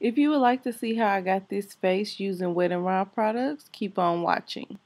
If you would like to see how I got this face using Wet n Wild products, keep on watching.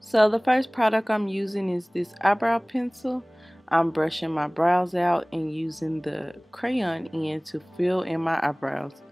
So the first product I'm using is this eyebrow pencil. I'm brushing my brows out and using the crayon end to fill in my eyebrows.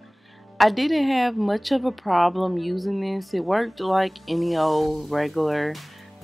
I didn't have much of a problem using this. It worked like any old regular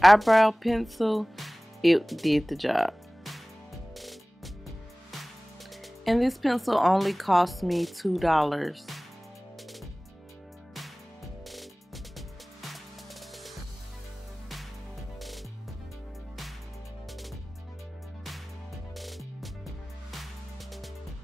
eyebrow pencil. It did the job. And this pencil only cost me $2.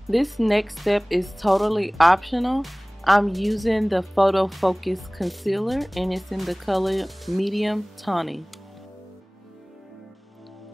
This next step is totally optional. I'm using the Photo Focus Concealer and it's in the color Medium Tawny.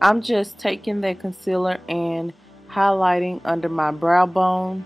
I'm just taking that concealer and highlighting under my brow bone.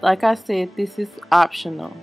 Like I said, this is optional.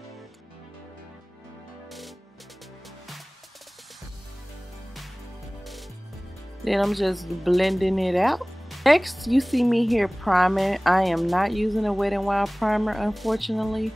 Then I'm just blending it out. Next, you see me here priming. I am not using a Wet n Wild primer, unfortunately,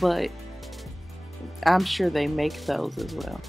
but I'm sure they make those as well.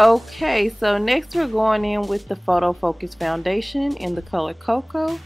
Okay, so next we're going in with the Photo Focus Foundation in the color Cocoa.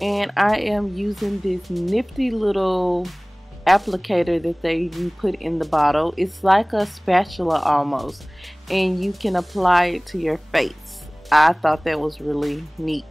And I am using this nifty little applicator that they put in the bottle. It's like a spatula almost. And you can apply it to your face. I thought that was really neat.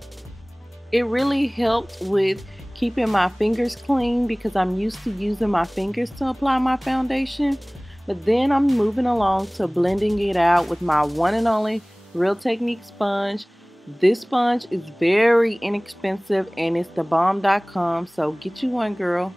It really helped with keeping my fingers clean because I'm used to using my fingers to apply my foundation. But then I'm moving along to blending it out with my one and only Real Technique sponge. This sponge is very inexpensive and it's the bomb.com so get you one girl.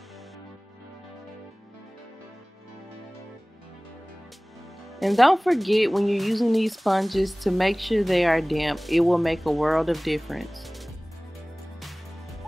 And don't forget when you're using these sponges to make sure they are damp. It will make a world of difference.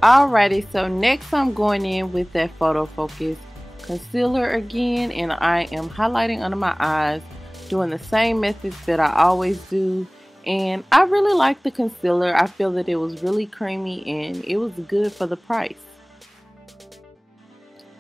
Alrighty, so next I'm going in with that Photo Focus concealer again and I am highlighting under my eyes doing the same methods that I always do and I really like the concealer. I feel that it was really creamy and it was good for the price.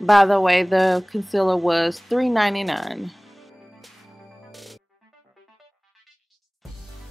By the way, the concealer was $3.99.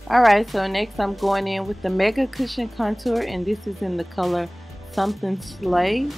Alright, so next I'm going in with the Mega Cushion Contour and this is in the color something slay.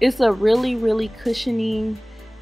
It's a really, really cushioning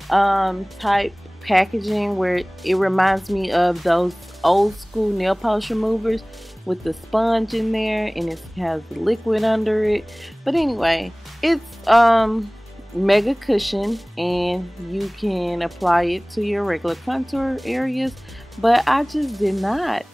um, type packaging where it reminds me of those old school nail polish removers with the sponge in there and it has liquid under it. But anyway, it's um, mega cushion and you can apply it to your regular contour areas. But I just did not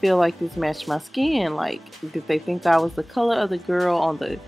feel like this matched my skin. Like, did they think I was the color of the girl on the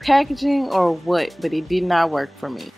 packaging or what? But it did not work for me.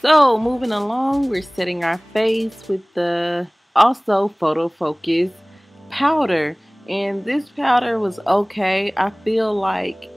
So, moving along, we're setting our face with the also photo focus powder. And this powder was okay. I feel like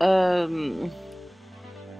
um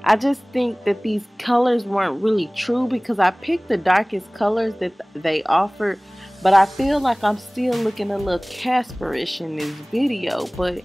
I just think that these colors weren't really true because I picked the darkest colors that they offered but I feel like I'm still looking a little Casperish in this video but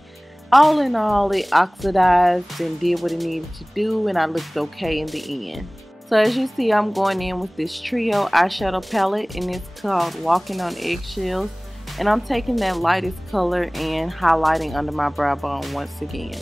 all in all it oxidized and did what it needed to do and I looked okay in the end. So as you see I'm going in with this trio eyeshadow palette and it's called Walking on Eggshells and I'm taking that lightest color and highlighting under my brow bone once again.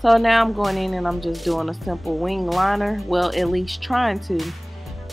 So now I'm going in and I'm just doing a simple wing liner. Well, at least trying to.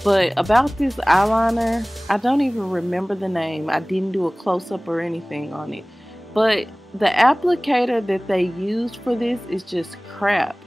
But about this eyeliner, I don't even remember the name. I didn't do a close-up or anything on it. But the applicator that they used for this is just crap.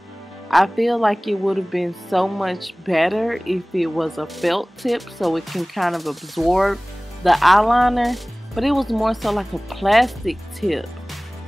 I feel like it would have been so much better if it was a felt tip so it can kind of absorb the eyeliner. But it was more so like a plastic tip.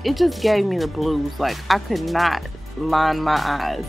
It just gave me the blues. Like I could not line my eyes.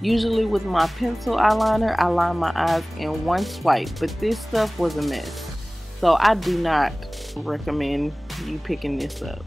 Usually with my pencil eyeliner, I line my eyes in one swipe, but this stuff was a mess. So I do not recommend you picking this up.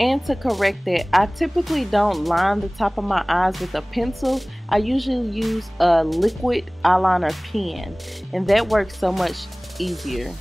And to correct that, I typically don't line the top of my eyes with a pencil. I usually use a liquid eyeliner pen, and that works so much easier.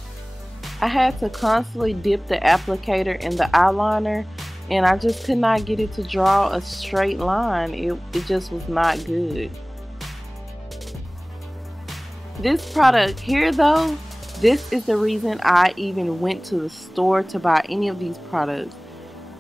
I had to constantly dip the applicator in the eyeliner and I just could not get it to draw a straight line. It, it just was not good. This product here though, this is the reason I even went to the store to buy any of these products.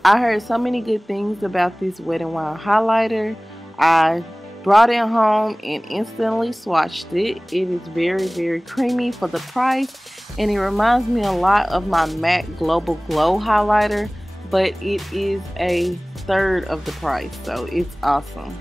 I heard so many good things about this Wet n Wild highlighter. I brought it home and instantly swatched it. It is very, very creamy for the price and it reminds me a lot of my MAC Global Glow highlighter but it is a third of the price so it's awesome.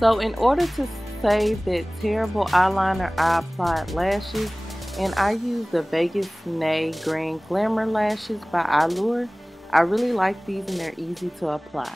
So in order to save that terrible eyeliner I applied lashes and I used the Vegas Nay Grand Glamour lashes by Allure. I really like these and they're easy to apply.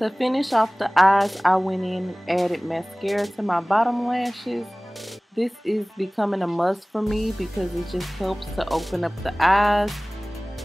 To finish off the eyes, I went in and added mascara to my bottom lashes. This is becoming a must for me because it just helps to open up the eyes.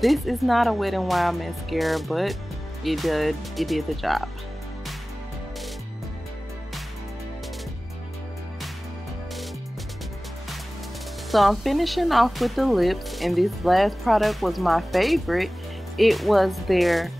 This is not a Wet n Wild mascara, but it did, it did the job. So I'm finishing off with the lips and this last product was my favorite. It was their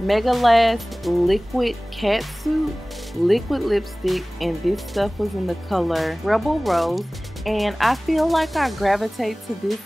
Megalast Liquid Catsuit Liquid Lipstick and this stuff was in the color Rebel Rose. And I feel like I gravitate to this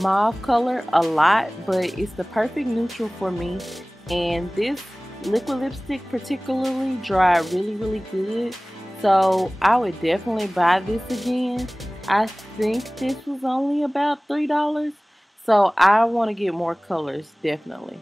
mauve color a lot but it's the perfect neutral for me. And this liquid lipstick particularly dry really really good. So I would definitely buy this again. I think this was only about three dollars so I want to get more colors definitely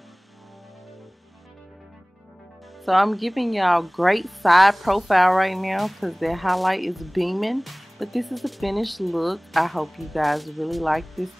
so I'm giving y'all great side profile right now because their highlight is beaming. But this is the finished look. I hope you guys really like this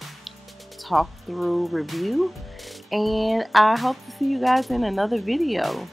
talk through review. And I hope to see you guys in another video.